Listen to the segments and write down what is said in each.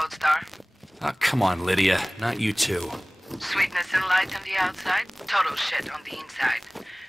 Lodestar. Oh, ah, come on, Lydia. Not you too. Sweetness and light on the outside, total shit on the inside.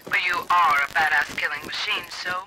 But you are a badass killing machine, so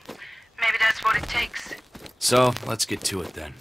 maybe that's what it takes. So, let's get to it then.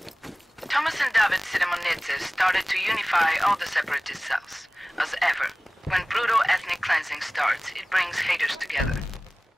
Thomas and David Sidemonidze started to unify all the separatist cells. As ever, when brutal ethnic cleansing starts, it brings haters together.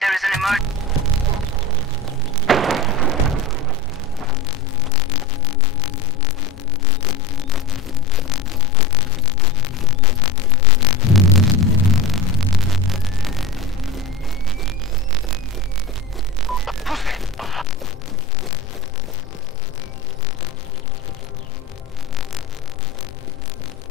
There is an emergency.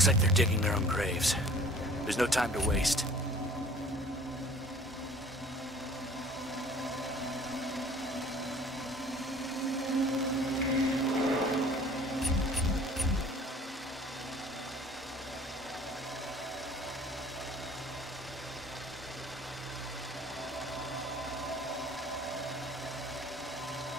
Looks like they're digging their own graves. There's no time to waste.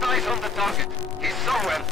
Lost eyes on the target. He's somewhere.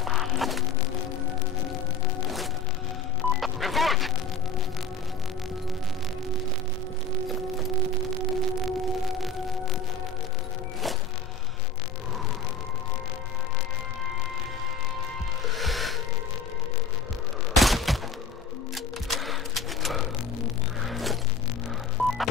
Report!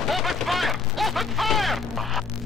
Open fire! Open fire!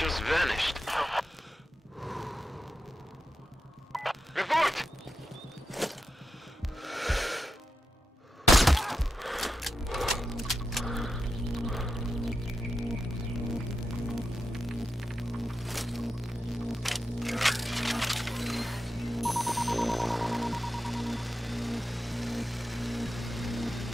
just vanished. Report!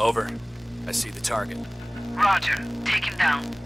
Over. I see the target. Roger. Take him down.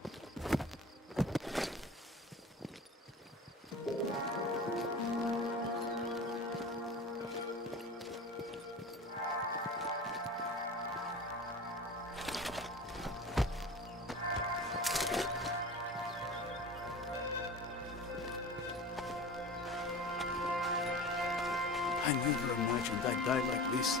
die like this.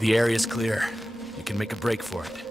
The area's clear. You can make a break for it.